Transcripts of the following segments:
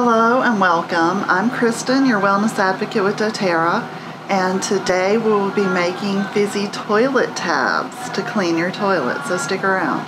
Hello and welcome. I'm Kristen, your wellness advocate with doTERRA, and today we will be making fizzy toilet tabs to clean your toilet, so stick around.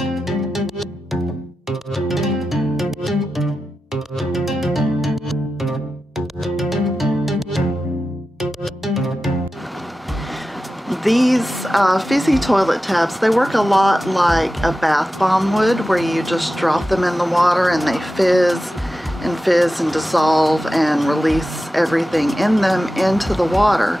These uh, fizzy toilet tabs, they work a lot like a bath bomb would where you just drop them in the water and they fizz and fizz and dissolve and release everything in them into the water.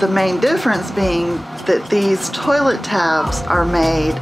The main difference being that these toilet tabs are made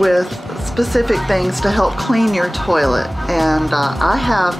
with specific things to help clean your toilet and uh, I have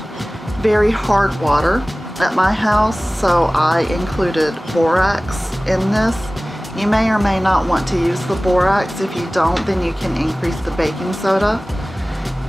very hard water at my house so I included borax in this you may or may not want to use the borax. If you don't, then you can increase the baking soda.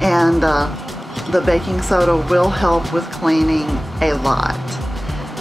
And uh, the baking soda will help with cleaning a lot.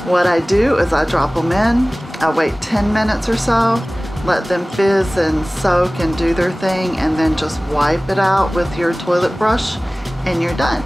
What I do is I drop them in, I wait 10 minutes or so, let them fizz and soak and do their thing, and then just wipe it out with your toilet brush, and you're done.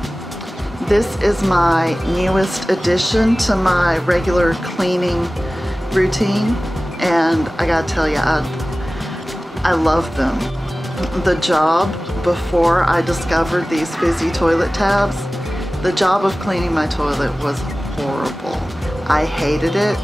This is my newest addition to my regular cleaning routine and I gotta tell you, I, I love them. The job before I discovered these fizzy toilet tabs, the job of cleaning my toilet was horrible. I hated it.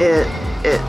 It, it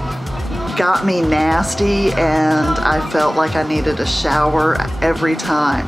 got me nasty and I felt like I needed a shower every time.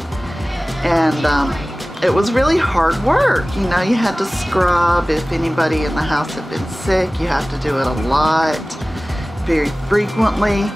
And um, it was really hard work. You know, you had to scrub if anybody in the house had been sick. You have to do it a lot very frequently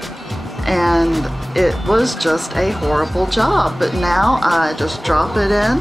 and it was just a horrible job. But now I just drop it in,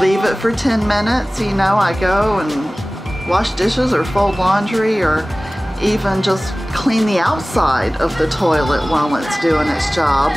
leave it for 10 minutes. You know, I go and wash dishes or fold laundry or even just clean the outside of the toilet while it's doing its job.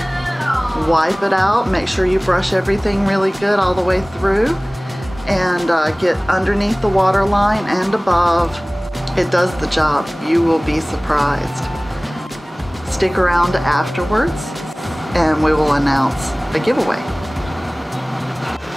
Wipe it out, make sure you brush everything really good all the way through and uh, get underneath the water line and above it does the job. You will be surprised. Stick around afterwards and we will announce a giveaway.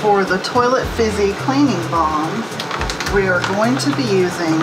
For the Toilet Fizzy Cleaning Bomb, we are going to be using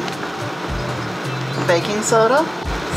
baking soda,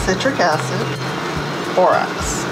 citric acid, borax.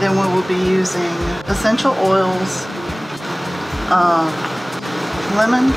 Then we will be using essential oils, uh, lemon,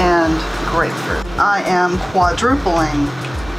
and grapefruit. I am quadrupling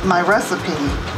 my recipe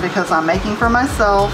because I'm making for myself,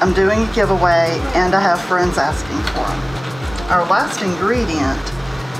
I'm doing a giveaway, and I have friends asking for them. Our last ingredient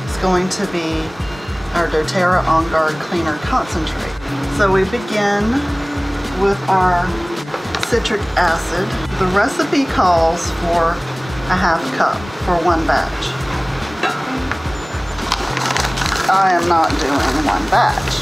is going to be our doTERRA On Guard Cleaner Concentrate. So we begin with our citric acid. The recipe calls for a half cup for one batch. I am not doing one batch.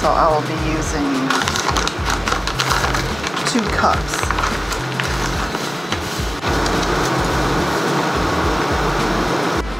So I will be using two cups.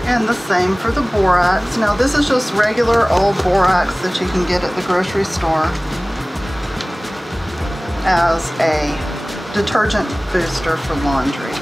And the same for the borax. Now this is just regular old borax that you can get at the grocery store as a detergent booster for laundry.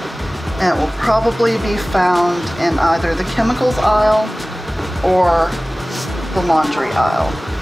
And it will probably be found in either the chemicals aisle or the laundry aisle.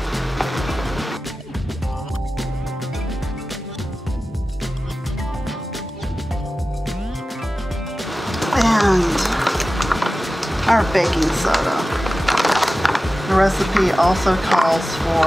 And our baking soda. The recipe also calls for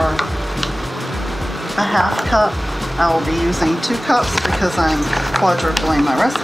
a half cup. I will be using two cups because I'm quadrupling my recipe.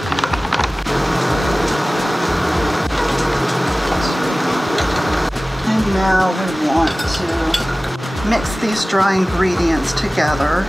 And now we want to mix these dry ingredients together.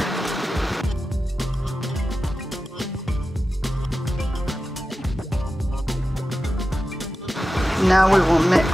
Now we will mix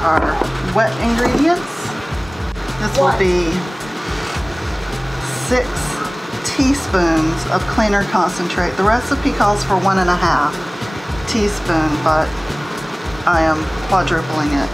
our wet ingredients. This will be six teaspoons of cleaner concentrate. The recipe calls for one and a half teaspoon, but I am quadrupling it.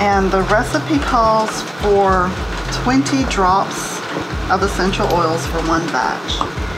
And the recipe calls for 20 drops of essential oils for one batch.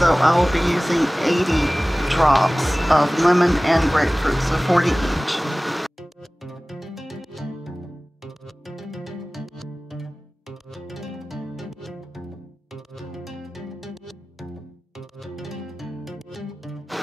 So I will be using 80 drops of lemon and grapefruit, so 40 each.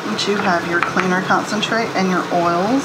Once you have your cleaner concentrate and your oils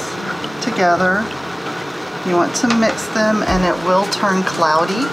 together, you want to mix them and it will turn cloudy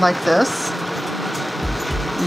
like this.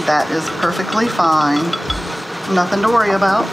That is perfectly fine. Nothing to worry about.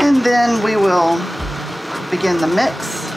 And then we will begin the mix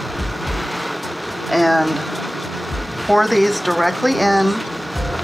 and pour these directly in.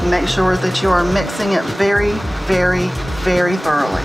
Make sure that you are mixing it very, very, very thoroughly.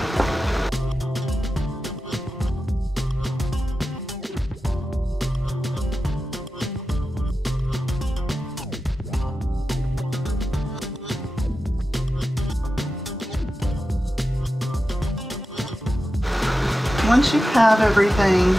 Once you have everything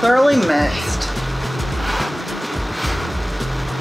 thoroughly mixed,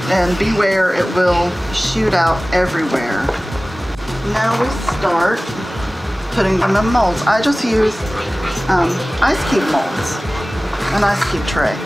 and beware it will shoot out everywhere. Now we start putting them in molds. I just use um, ice cube molds, an ice cube tray.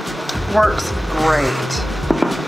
Works great.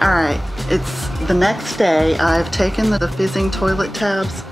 All right, it's the next day. I've taken the fizzing toilet tabs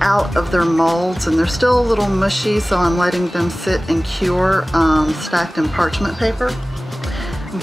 out of their molds and they're still a little mushy so I'm letting them sit and cure um, stacked in parchment paper.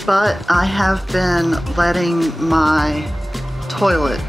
But I have been letting my toilet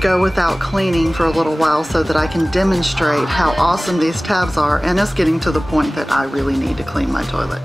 go without cleaning for a little while so that I can demonstrate how awesome these tabs are and it's getting to the point that I really need to clean my toilet.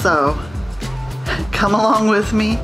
So come along with me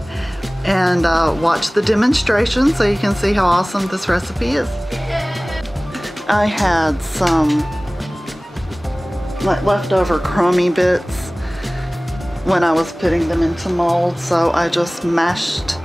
and uh, watch the demonstration so you can see how awesome this recipe is. I had some leftover chromie bits when I was putting them into molds so I just mashed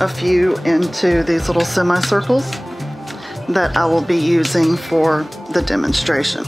a few into these little semicircles that I will be using for the demonstration.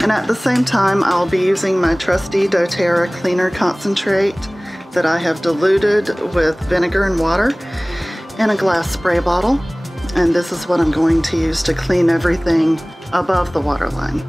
And at the same time, I'll be using my trusty doTERRA Cleaner Concentrate that I have diluted with vinegar and water in a glass spray bottle. And this is what I'm going to use to clean everything above the water line.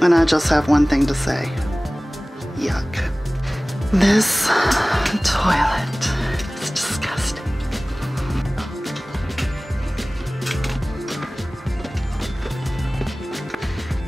And I just have one thing to say. Yuck. This toilet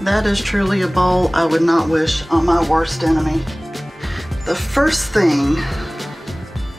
That is truly a bowl I would not wish on my worst enemy. The first thing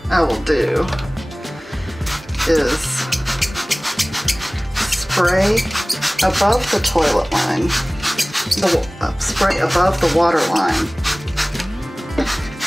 I will do is spray above the toilet line, the uh, spray above the water line,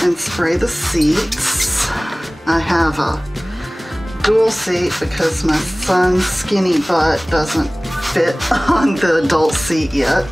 and spray the seats. I have a dual seat because my son's skinny butt doesn't fit on the adult seat yet.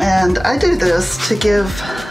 And I do this to give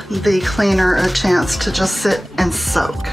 the cleaner a chance to just sit and soak.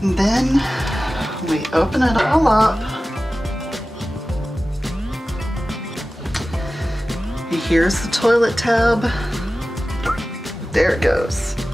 And then we open it all up. Here's the toilet tab. There it goes.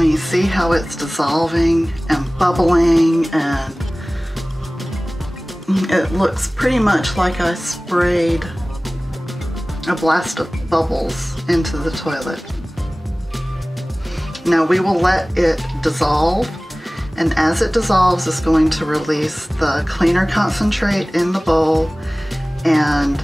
You see how it's dissolving and bubbling and it looks pretty much like I sprayed a blast of bubbles into the toilet. Now we will let it dissolve and as it dissolves it's going to release the cleaner concentrate in the bowl and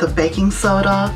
the baking soda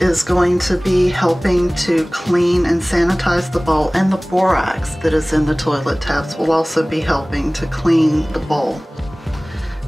is going to be helping to clean and sanitize the bowl and the borax that is in the toilet tabs will also be helping to clean the bowl.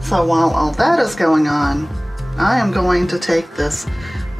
So while all that is going on, I am going to take this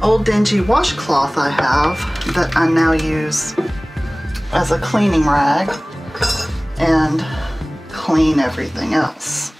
old dingy washcloth I have that I now use as a cleaning rag and clean everything else.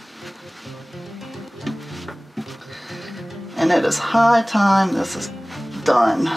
And it is high time this is done.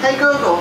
Hey Google,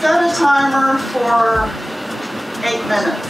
set a timer for eight minutes.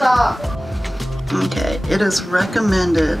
Stop. Okay, it is recommended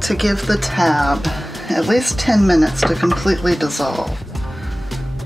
to give the tab at least 10 minutes to completely dissolve.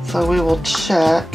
So we will check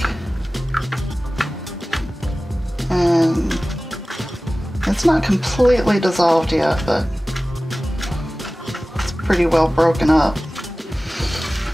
and it's not completely dissolved yet, but it's pretty well broken up.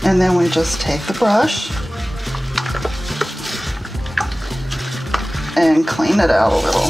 And then we just take the brush and clean it out a little.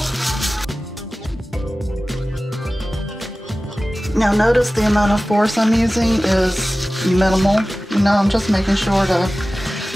Now notice the amount of force I'm using is minimal. Know, I'm just making sure to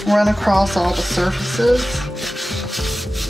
run across all the surfaces.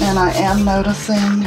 And I am noticing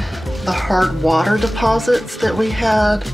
the hard water deposits that we had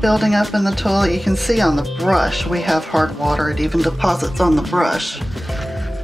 building up in the toilet. You can see on the brush we have hard water. It even deposits on the brush.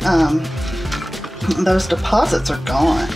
Um, those deposits are gone.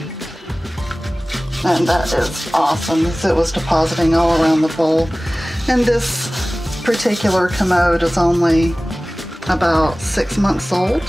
And that is awesome. So it was depositing all around the bowl. And this particular commode is only about six months old.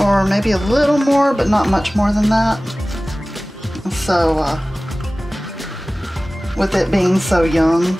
Or maybe a little more, but not much more than that. So, uh, with it being so young,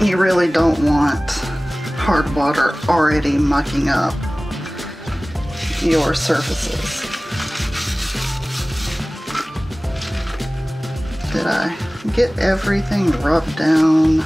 you really don't want hard water already mucking up your surfaces. Did I get everything rubbed down?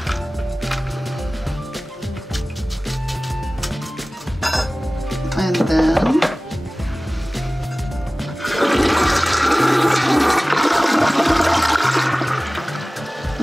And then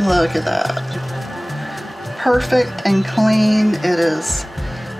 look at that. Perfect and clean. It is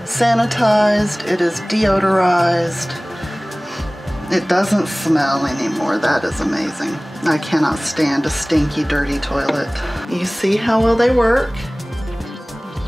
sanitized. It is deodorized. It doesn't smell anymore. That is amazing. I cannot stand a stinky, dirty toilet. You see how well they work?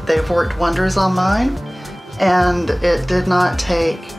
They've worked wonders on mine. And it did not take,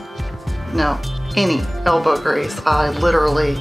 no, any elbow grease. I literally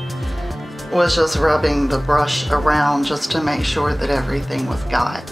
was just rubbing the brush around just to make sure that everything was got.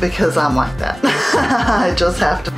Because I'm like that. I just have to.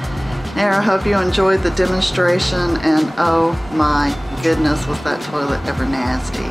There, I hope you enjoyed the demonstration and oh my goodness was that toilet ever nasty.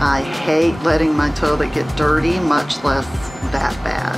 I hate letting my toilet get dirty, much less that bad.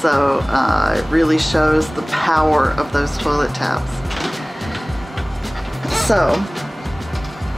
So uh, it really shows the power of those toilet tabs. So,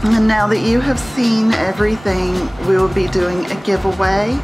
and now that you have seen everything, we will be doing a giveaway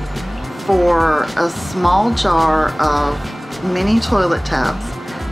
for a small jar of mini toilet tabs.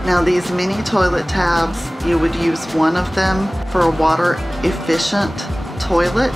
Now these mini toilet tabs, you would use one of them for a water efficient toilet.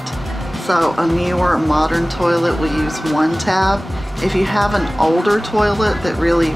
So a newer modern toilet will use one tab. If you have an older toilet that really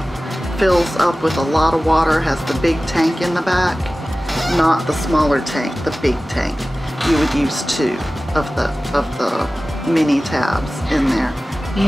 fills up with a lot of water, has the big tank in the back, not the smaller tank, the big tank, you would use two of the, of the mini tabs in there.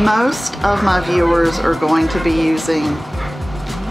Most of my viewers are going to be using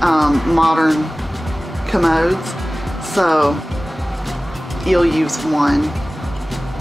um, modern commodes, so you'll use one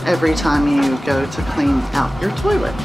every time you go to clean out your toilet.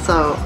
So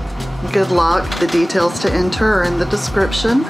good luck. The details to enter are in the description.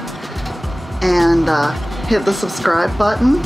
And uh, hit the subscribe button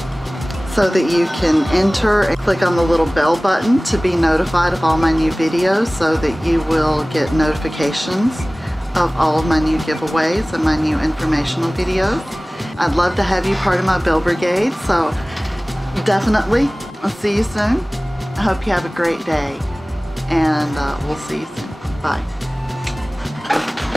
so that you can enter and click on the little bell button to be notified of all my new videos so that you will get notifications of all of my new giveaways and my new informational videos. I'd love to have you part of my Bell Brigade, so definitely I'll see you soon. I hope you have a great day, and uh, we'll see you soon. Bye.